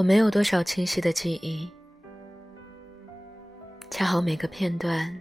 我没有多少清晰的记忆，恰好每个片段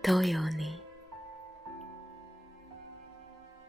都有你。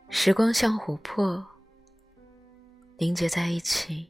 时光像琥珀，凝结在一起，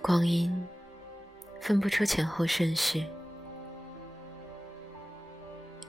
光阴分不出前后顺序。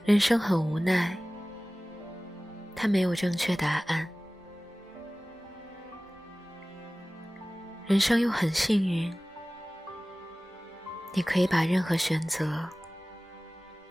人生很无奈，它没有正确答案。人生又很幸运，你可以把任何选择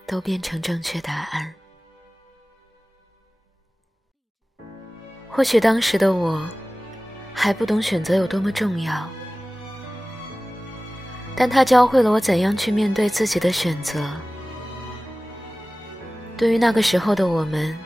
都变成正确答案。或许当时的我还不懂选择有多么重要，但它教会了我怎样去面对自己的选择。对于那个时候的我们，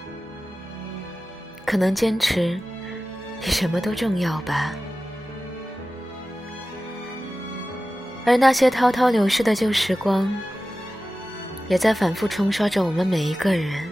可能坚持比什么都重要吧。而那些滔滔流逝的旧时光，也在反复冲刷着我们每一个人。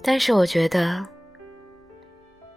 但是我觉得，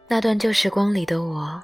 那段旧时光里的我，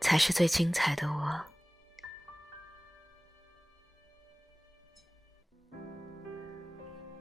才是最精彩的我。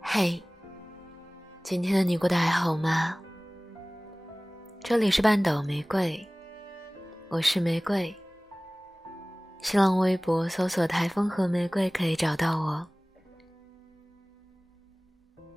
嘿，今天的你过得还好吗？这里是半岛玫瑰。我是玫瑰，新浪微博搜索“台风和玫瑰”可以找到我。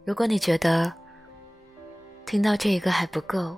如果你觉得听到这一个还不够，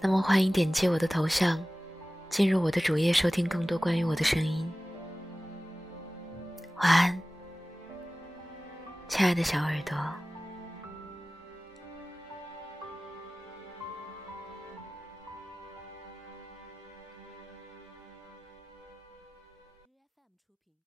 那么欢迎点击我的头像，进入我的主页收听更多关于我的声音。晚安，亲爱的小耳朵。